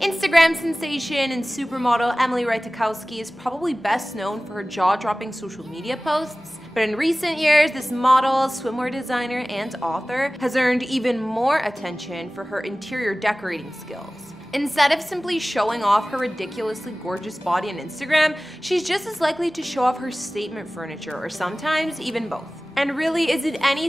Instagram sensation and supermodel Emily Ratajkowski is probably best known for her jaw-dropping social media posts, but in recent years, this model, swimwear designer, and author has earned even more attention for her interior decorating skills. Instead of simply showing off her ridiculously gorgeous body on Instagram, she's just as likely to show off her statement furniture, or sometimes even both. And really, is it any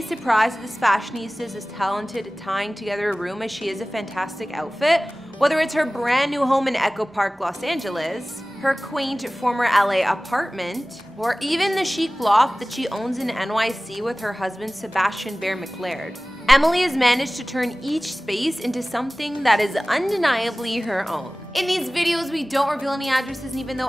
surprise that this fashionista is as talented at tying together a room as she is a fantastic outfit? Whether it's her brand new home in Echo Park, Los Angeles, her quaint former LA apartment, or even the chic loft that she owns in NYC with her husband Sebastian Bear McClard. Emily has managed to turn each space into something that is undeniably her own. In these videos, we don't reveal any addresses, and even though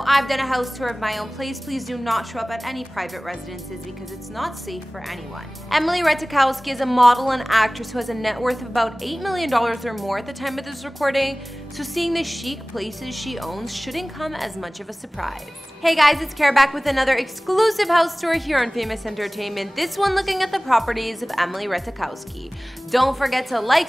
I've done a house tour of my own place, please do not show up at any private residences because it's not safe for anyone. Emily Ratajkowski is a model and actress who has a net worth of about $8 million or more at the time of this recording, so seeing the chic places she owns shouldn't come as much of a surprise. Hey guys, it's Kara back with another exclusive house tour here on Famous Entertainment, this one looking at the properties of Emily Ratajkowski. Don't forget to like,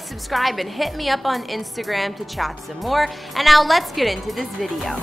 subscribe, and hit me up on Instagram to chat some more, and now let's get into this video.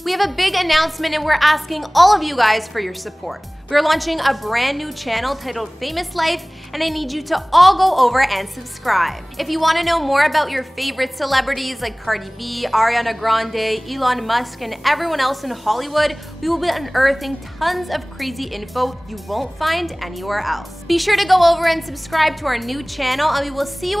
We have a big announcement and we're asking all of you guys for your support. We're launching a brand new channel titled Famous Life, and I need you to all go over and subscribe. If you want to know more about your favorite celebrities like Cardi B, Ariana Grande, Elon Musk, and everyone else in Hollywood, we will be unearthing tons of crazy info you won't find anywhere else. Be sure to go over and subscribe to our new channel, and we will see you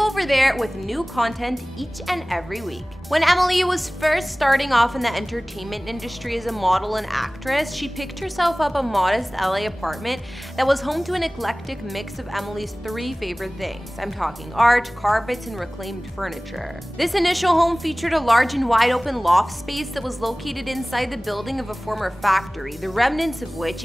over there with new content each and every week. When Emily was first starting off in the entertainment industry as a model and actress, she picked herself up a modest LA apartment that was home to an eclectic mix of Emily's three favorite things. I'm talking art, carpets, and reclaimed furniture. This initial home featured a large and wide open loft space that was located inside the building of a former factory, the remnants of which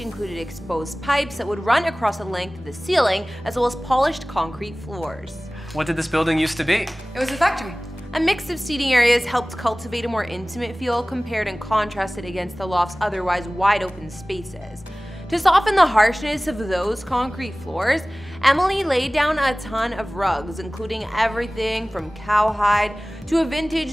included exposed pipes that would run across the length of the ceiling, as well as polished concrete floors. What did this building used to be? It was a factory. A mix of seating areas helped cultivate a more intimate feel compared and contrasted against the loft's otherwise wide open spaces. To soften the harshness of those concrete floors, Emily laid down a ton of rugs, including everything from cowhide to a vintage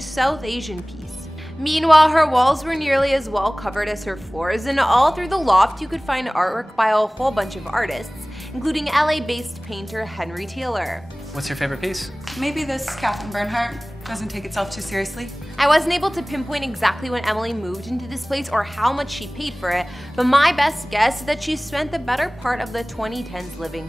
South Asian piece. Meanwhile, her walls were nearly as well covered as her floors, and all through the loft you could find artwork by a whole bunch of artists, including LA-based painter Henry Taylor. What's your favorite piece? Maybe this Katherine Bernhardt doesn't take itself too seriously. I wasn't able to pinpoint exactly when Emily moved into this place or how much she paid for it, but my best guess is that she spent the better part of the 2010s living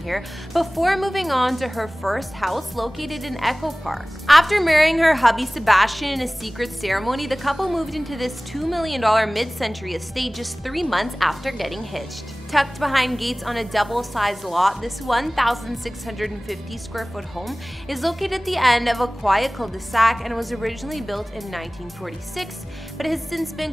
here before moving on to her first house located in Echo Park. After marrying her hubby Sebastian in a secret ceremony, the couple moved into this $2 million mid-century estate just three months after getting hitched. Tucked behind gates on a double-sized lot, this 1,650 square foot home is located at the end of a quiet cul-de-sac and was originally built in 1946, but has since been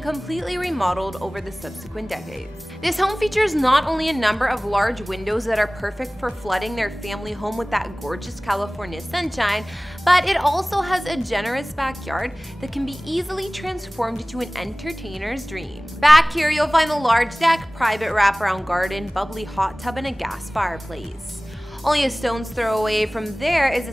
completely remodeled over the subsequent decades. This home features not only a number of large windows that are perfect for flooding their family home with that gorgeous California sunshine, but it also has a generous backyard that can be easily transformed into an entertainer's dream. Back here, you'll find the large deck, private wraparound garden, bubbly hot tub, and a gas fireplace. Only a stone's throw away from there is a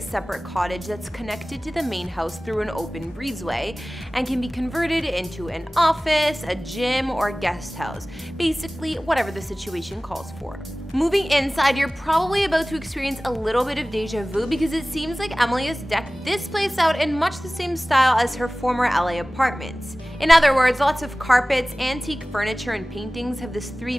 separate cottage that's connected to the main house through an open breezeway and can be converted into an office, a gym, or a guest house. Basically, whatever the situation calls for. Moving inside, you're probably about to experience a little bit of deja vu because it seems like Emily has decked this place out in much the same style as her former LA apartments. In other words, lots of carpets, antique furniture, and paintings have this three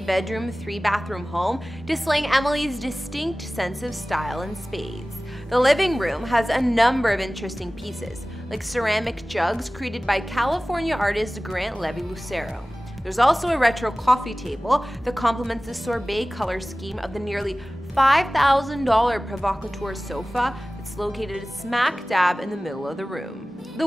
bedroom, three bathroom home, displaying Emily's distinct sense style in spades. The living room has a number of interesting pieces, like ceramic jugs created by California artist Grant Levy Lucero. There's also a retro coffee table that complements the sorbet color scheme of the nearly $5,000 provocateur sofa that's located smack dab in the middle of the room. The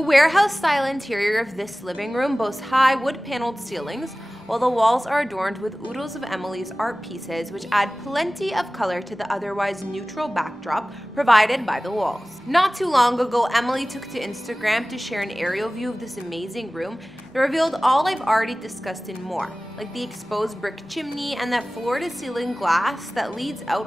warehouse style interior of this living room boasts high wood paneled ceilings, while the walls are adorned with oodles of Emily's art pieces, which add plenty of color to the otherwise neutral backdrop provided by the walls. Not too long ago, Emily took to Instagram to share an aerial view of this amazing room that revealed all I've already discussed and more, like the exposed brick chimney and that floor-to-ceiling glass that leads out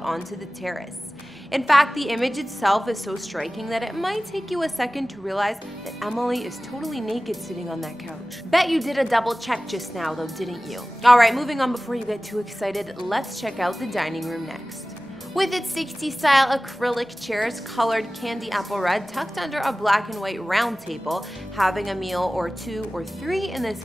onto the terrace. In fact, the image itself is so striking that it might take you a second to realize that Emily is totally naked sitting on that couch. Bet you did a double check just now though, didn't you? Alright, moving on before you get too excited, let's check out the dining room next. With its 60s style acrylic chairs colored candy apple red tucked under a black and white round table, having a meal or two or three in this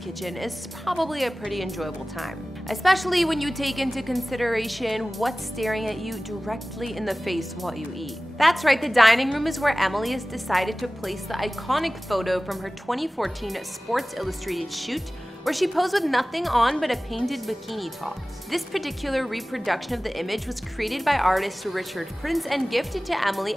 kitchen is probably a pretty enjoyable time. Especially when you take into consideration what's staring at you directly in the face while you eat. That's right, the dining room is where Emily has decided to place the iconic photo from her 2014 Sports Illustrated shoot where she posed with nothing on but a painted bikini top. This particular reproduction of the image was created by artist Richard Prince and gifted to Emily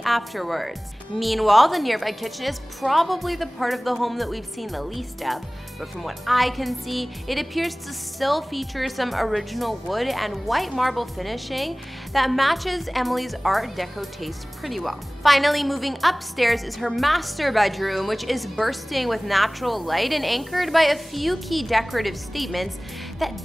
afterwards. Meanwhile, the nearby kitchen is probably the part of the home that we've seen the least of, but from what I can see, it appears to still feature some original wood and white marble finishing that matches Emily's art deco taste pretty well. Finally, moving upstairs is her master bedroom, which is bursting with natural light and anchored by a few key decorative statements that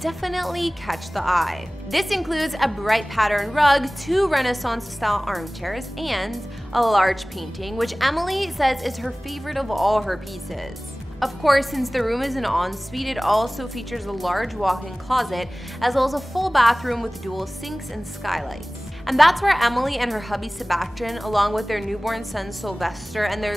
definitely catch the eye. This includes a bright pattern rug, two Renaissance-style armchairs, and a large painting, which Emily says is her favorite of all her pieces. Of course, since the room is an ensuite, it also features a large walk-in closet, as well as a full bathroom with dual sinks and skylights. And that's where Emily and her hubby Sebastian, along with their newborn son Sylvester and their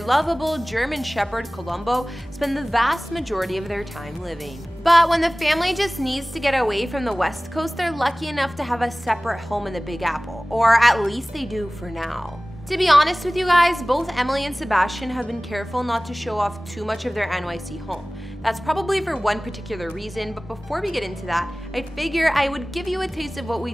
lovable German Shepherd Colombo, spend the vast majority of their time living. But when the family just needs to get away from the West Coast, they're lucky enough to have a separate home in the Big Apple, or at least they do for now. To be honest with you guys, both Emily and Sebastian have been careful not to show off too much of their NYC home. That's probably for one particular reason, but before we get into that, I figure I would give you a taste of what we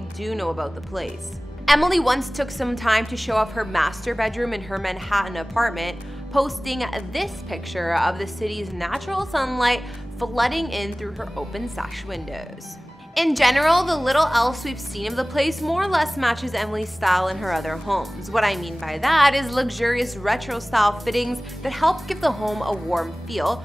do know about the place. Emily once took some time to show off her master bedroom in her Manhattan apartment, posting this picture of the city's natural sunlight flooding in through her open sash windows. In general, the little else we've seen of the place more or less matches Emily's style in her other homes. What I mean by that is luxurious retro style fittings that help give the home a warm feel,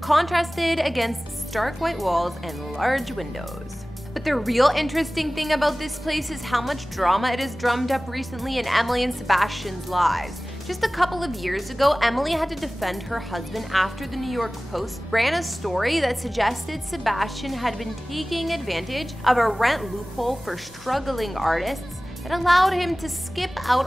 contrasted against stark white walls and large windows. But the real interesting thing about this place is how much drama it has drummed up recently in Emily and Sebastian's lives. Just a couple of years ago, Emily had to defend her husband after the New York Post ran a story that suggested Sebastian had been taking advantage of a rent loophole for struggling artists that allowed him to skip out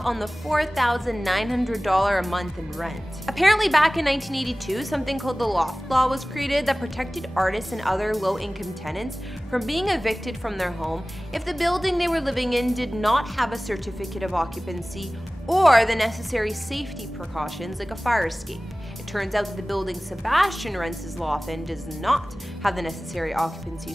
on the $4,900 a month in rent. Apparently back in 1982, something called the Loft Law was created that protected artists and other low-income tenants from being evicted from their home if the building they were living in did not have a certificate of occupancy or the necessary safety precautions like a fire escape. It turns out that the building Sebastian loft in does not have the necessary occupancy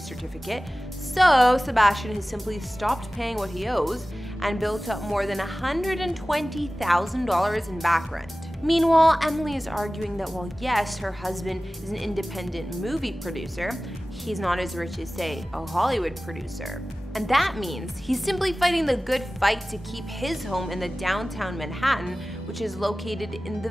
certificate, so Sebastian has simply stopped paying what he owes and built up more than $120,000 in back rent. Meanwhile, Emily is arguing that while yes, her husband is an independent movie producer, he's not as rich as, say, a Hollywood producer. And that means he's simply fighting the good fight to keep his home in the downtown Manhattan, which is located in the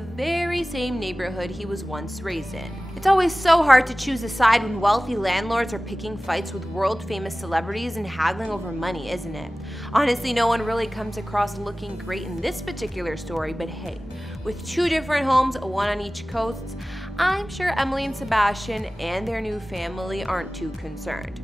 very same neighborhood he was once raised in. It's always so hard to choose a side when wealthy landlords are picking fights with world famous celebrities and haggling over money, isn't it? Honestly, no one really comes across looking great in this particular story, but hey, with two different homes, one on each coast, I'm sure Emily and Sebastian and their new family aren't too concerned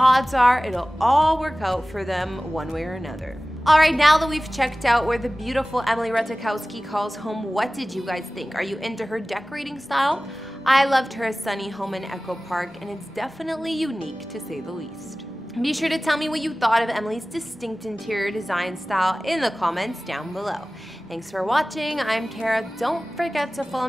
odds are it'll all work out for them one way or another. Alright, now that we've checked out where the beautiful Emily Ratajkowski calls home, what did you guys think? Are you into her decorating style? I loved her sunny home in Echo Park, and it's definitely unique to say the least. Be sure to tell me what you thought of Emily's distinct interior design style in the comments down below. Thanks for watching, I'm Kara. Don't forget to follow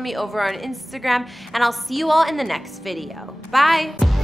me over on Instagram, and I'll see you all in the next video. Bye!